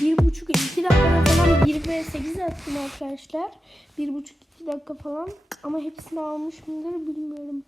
bir buçuk iki dakikada falan 1 ve 8 attım arkadaşlar. Bir buçuk iki dakika falan. Ama hepsini almış mıdır bilmiyorum.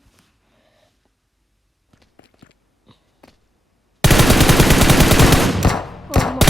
Allah Allah.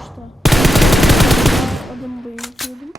bir. Adamı bayıltıyordum.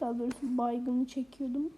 Daha doğrusu baygını çekiyordum.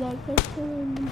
Burada da arkadaşlar öldüm.